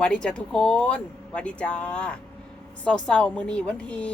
วัสดีจ้าทุกคนวัสดีจ้าเศร้าๆมือนี้วันที่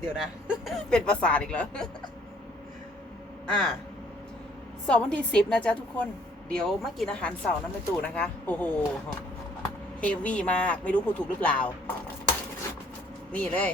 เดี๋ยวนะ เป็นประสาทอีกแล้วอ่าเสาร์วันที่สิบนะจ๊ะทุกคน เดี๋ยวมากินอาหารเสาร์น้ำในตู้นะคะ โอ้โห เฮฟวี่มาก ไม่รู้พูดถูกหรือเปล่า นี่เลย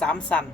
สามสัน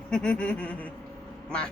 มา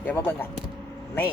เดี๋ยวมาเบิ่งกัน นี่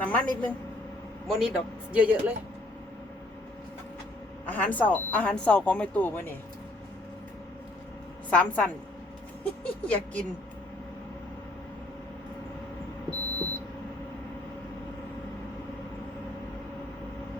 น้ำมันนิดนึงโมนิดดอกเยอะๆเลย อาหารเสาอาหารเสาของไม่ตู้มื่อนี่สามสันอยากกิน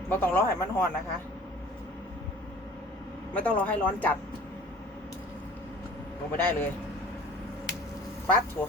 เราต้องรอให้มันหอนนะคะ ไม่ต้องรอให้ร้อนจัดลงไปได้เลย ปั๊บถั่ว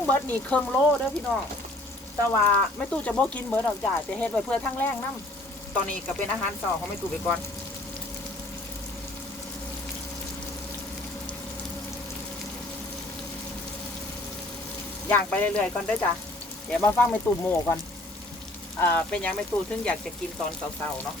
งเบิดนี่เครื่องโลเด้อพี่น้อง แต่ว่าไม่ตู้จะบ่กินเบิดดอกจ้าจะเฮ็ดไว้เพื่อทั้งแรงน้ำตอนนี้ก็เป็นอาหารสอของไม่ตู้ไปก่อนย่างไปเรื่อยๆก่อนได้จ้ะ เดี๋ยวมาฟังไม่ตู่โมก่อน อ่า เป็นยังไม่ตู่ถึงอยากจะกินตอนเสาร์ๆเนาะ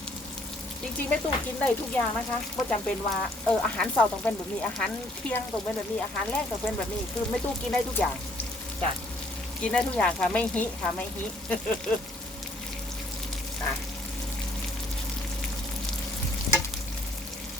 จริงๆไม่ตู่กินได้ทุกอย่างนะคะไม่จำเป็นว่า เอออาหารเสาร์ต้องเป็นแบบนี้ อาหารเที่ยงต้องเป็นแบบนี้ อาหารแรกต้องเป็นแบบนี้ คือไม่ตู่กินได้ทุกอย่าง จ้ะกินได้ทุกอย่างค่ะ ไม่ฮิค่ะไม่ฮิอะ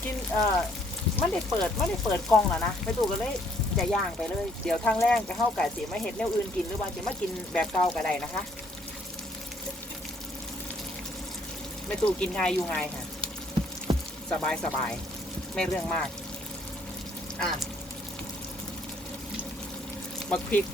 กินเอ่อไม่ได้เปิดไม่ได้เปิดกล้องแล้วนะไม่ตู่ก็เลยจะย่างไปเลย เดี๋ยวทางแรกจะเข้ากับสิมาเห็ดแนวอื่นกินหรือว่าจะมากินแบบเก่าก็ได้นะคะไม่ตู่กินง่ายอยู่ง่ายค่ะ สบายสบายไม่เรื่องมาก อะมาพริก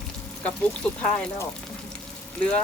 กระปุกสุดท้ายแล้ว เหลือ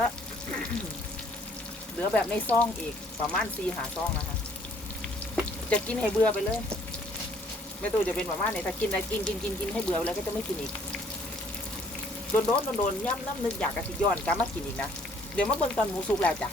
เหลือแบบในซองอีก ประมาณสี่หาซองนะคะ จะกินให้เบื่อไปเลย ไม่ตู้จะเป็นประมาณนี้ถ้ากินอะกินกินกินกินให้เบื่อไปแล้วก็จะไม่กินอีก โดนโดนโดนโดนย่ำน้ำนึกอยากกระสิย้อนกลับมากินอีกนะ เดี๋ยวมาเบิ่งตอนหมูสุกแล้วจ้ะ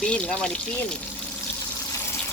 ปีนกันวันนี้ปีน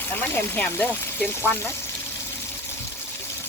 แต่มันแหมๆเด้อเห็นควันนะ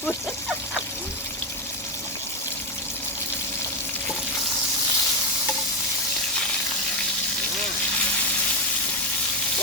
อื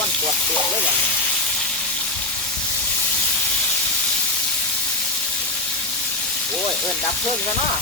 วนปวดตัวเลยวันนี้โอ้ย เอินดับเพิ่งกันเนาะ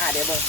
อะเดี๋ยวเบิ่ง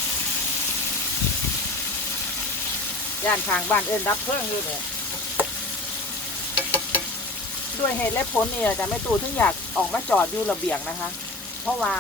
ย่านทางบ้านเอินดับเพิ่งอยู่เนี่ยด้วยเหตุและผลเนี่ยจะไม่ตู่ถึงอยากออกมาจอดอยู่ระเบียงนะคะ เพราะว่า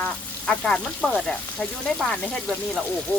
อากาศมันเปิดอะถ้าอยู่ในบ้านในเฮ็ดแบบนี้ละโอ้โห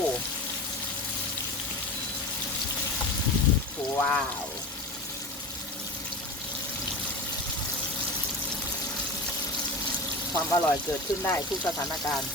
ว้าวความอร่อยเกิดขึ้นได้ทุกสถานการณ์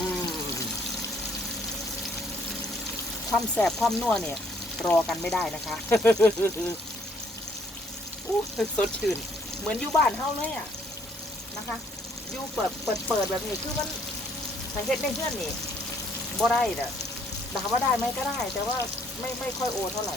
อืมความแสบความนัวเนี่ย รอกันไม่ได้นะคะอู้สดชื่น เหมือนอยู่บ้านเฮาเลยอะ นะคะ อยู่เปิดเปิดเปิดแบบนี้คือมัน ถ้าเฮ็ดในเพื่อนนี่บ่ได้เด้อถามว่าได้ไหมก็ได้ แต่ว่าไม่ไม่ค่อยโอเท่าไหร่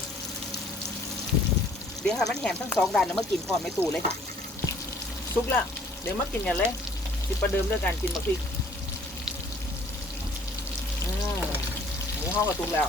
เดี๋ยวให้มันแหมทั้งสองด้านแล้วมากินพร้อมไม่ตู่เลยค่ะซุปละเดี๋ยวมากินกันเลยสิประเดิมด้วยการกินบักพริกหมูห้องกระตุ้มแล้ว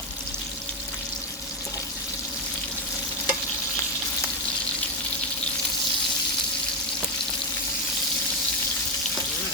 อืม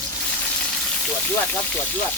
ตรวจ ยวดครับตรวจยวด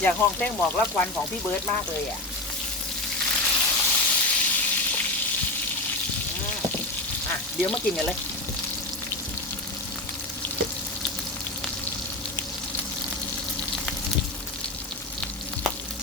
อยากห้องเพลงหมอกรับควันของพี่เบิร์ดมากเลยอะอะ เดี๋ยวมากินกันเลย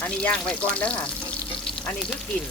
อันนี้ย่างไว้ก่อนเด้อค่ะ อันนี้คือกิน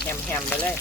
แฮมๆไปเลย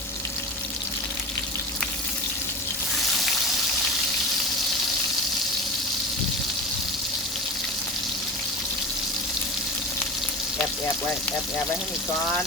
แอบไว้แอบแอบไว้ให้มีก่อน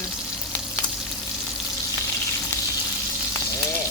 นี่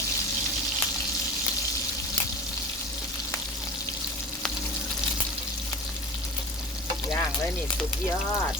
ย่างเลยนี่สุดยอด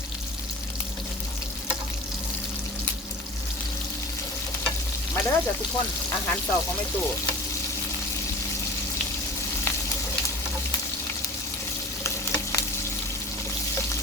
มาเด้อจ้ะทุกคนอาหารเต่าของไม่ตู่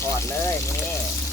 ทอดเลยนี่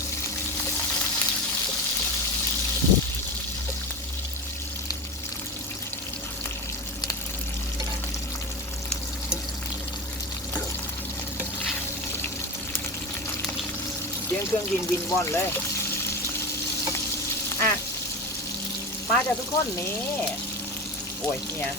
เครื่องบินบินว่อนเลย อะ มาจากทุกคนนี่โอ้ยเนี่ย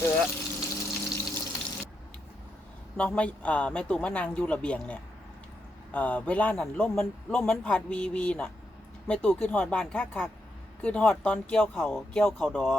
เออเนาะไม่อ่าแม่ตู่มานางอยู่ระเบียงเนี่ยเอ่อเวลานั้นล่มมันล่มมันพัดวีวีน่ะแม่ตู่ขึ้นหอดบ้านคักคักขึ้นหอดตอนเกี่ยวเขาเกี่ยวเขาดอ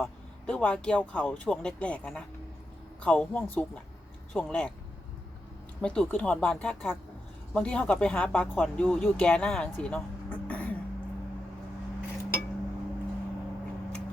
หรือว่าเกี่ยวเขาช่วงแรกๆอะนะเขาห่วงซุกน่ะ ช่วงแรกแม่ตู่ขึ้นหอดบ้านคักคัก บางทีเขาก็ไปหาปลาขอนอยู่อยู่แกหน้าจังสีเนาะ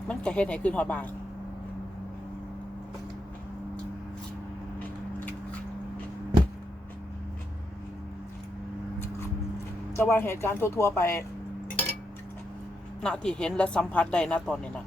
มันจะเฮ็ดให้ขึ้นฮอดบางแต่ว่าเหตุการณ์ทั่ว ๆ ไปณที่เห็นและสัมผัสได้นะตอนนี้นะ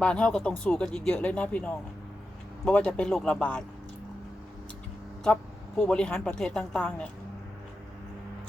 บ้านเฮาก็ต้องสู้กันอีกเยอะเลยนะพี่น้องบ่ว่าจะเป็นโรคระบาด ผู้บริหารประเทศต่าง ๆ เนี่ย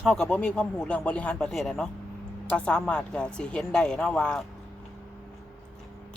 เฮากับบ่มีความรู้เรื่องบริหารประเทศอะเนาะก็สามารถก็สิเห็นได้เนาะว่า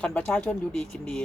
คันประชาชนอยู่ดีกินดี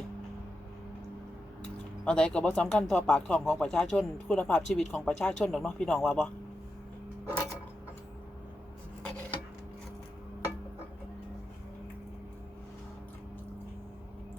อันใดก็บ่สำคัญเท่าปากท้องของประชาชน คุณภาพชีวิตของประชาชนดอกเนาะพี่น้องว่าบ่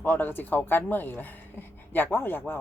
พอแล้ก็สิเข้ากันเมืองอีกไหมอยากว่าอยากว่า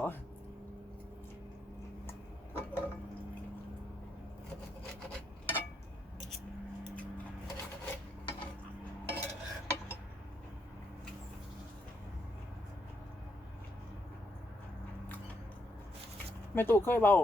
แม่ตู่เคยเบา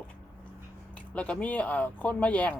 แล้วก็มีเอ่อคนมาแยง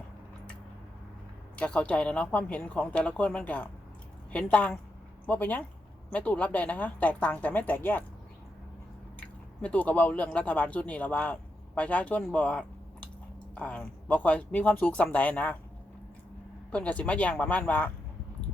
ก็เข้าใจนะเนาะความเห็นของแต่ละคนมันก็เห็นต่างว่าเป็นหยังแม่ตู่รับได้นะคะแตกต่างแต่ไม่แตกแยกแม่ตู่ก็เบาเรื่องรัฐบาลชุดนี้แล้วว่า ประชาชนบ่อ่าบ่ค่อยมีความสุขสำใดนะ เพิ่นก็สิมาย่างประมาณว่า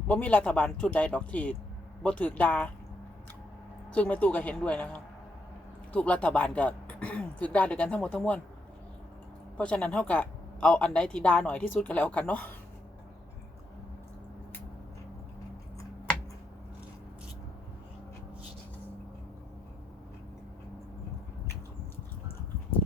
บ่มีรัฐบาลชุดใดดอกที่บ่ถูกด่าซึ่งแม่ตู่ก็เห็นด้วยนะครับทุกรัฐบาลก็ถูกด่าด้วยกันทั้งหมดทั้งมวลเพราะฉะนั้นเท่ากับเอาอันใดที่ด่าหน่อยที่สุดกันแล้วกันเนาะ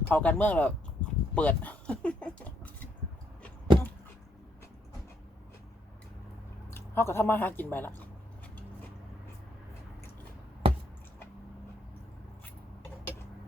เขากันเมืองแบบเปิด เขาก็ทำมาหากินไปละ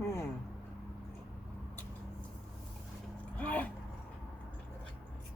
อืม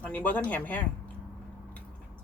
อันนี้บอท่านแหมแห้ง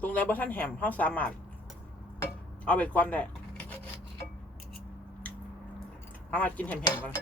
ตรงไหนบอท่านแหมเขาสามารถ เอาไปก่อนได้เอามากินแหมๆก่อน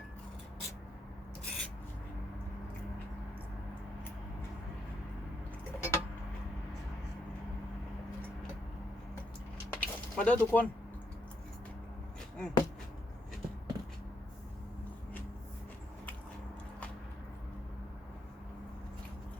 มาเด้อทุกคน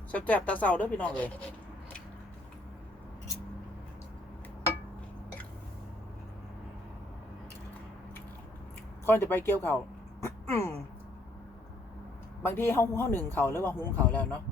แซ่บๆตาเศร้าเด้อพี่น้องเอ้ยก่อนจะไปเกี่ยวเขาอืมบางที่เขาเขาหนึ่งเขาหรือว่าหุงเขาแล้วเนาะ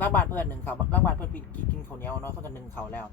ร่างบ้านเพื่อนหนึ่งเขาร่างบ้านเพื่อนกินกินข้าวเหนียวเนาะเพื่อนหนึ่งเขาแล้ว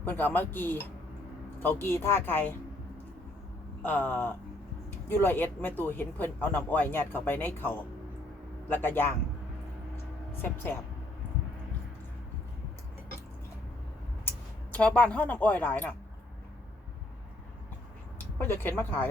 เพื่อนกับเมื่อกี้ เขากีท่าใครเอ่อยูรอยเอ็ดแม่ตู่เห็นเพิ่นเอาน้ำอ้อยยัดเข้าไปในเขาแล้วก็ย่างแซ่บๆชาวบ้านเฮาน้ำอ้อยหลายน่ะเพิ่นจะเข็นมาขาย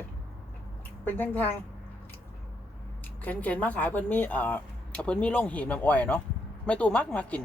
เป็นแท่งๆเข็นเข็นมาขายเพิ่นมีเอ่อเพิ่นมีโรงหีบน้ำอ้อยเนาะแม่ตู่มักมากิน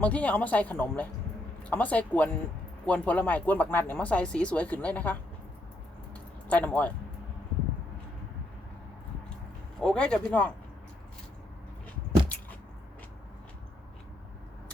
บางทียังเอามาใส่ขนมเลย เอามาใส่กวน กวนผลไม้กวนบักนัดเนี่ยมาใส่สีสวยขึ้นเลยนะคะใส่น้ำอ้อยโอเคจ้ะพี่น้อง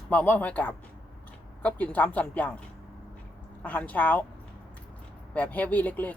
หมาม่อยหอยกาบก็กินซ้ำสันจังอาหารเช้า แบบเฮฟวี่เล็ก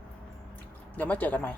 ๆ เดี๋ยวมาเจอกันใหม่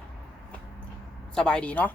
สบายดีเนาะ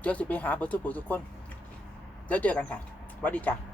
เดี๋ยวสิไปหาเบอร์ทุกผู้ทุกคนแล้วเจอกันค่ะสวัสดีจ้ะ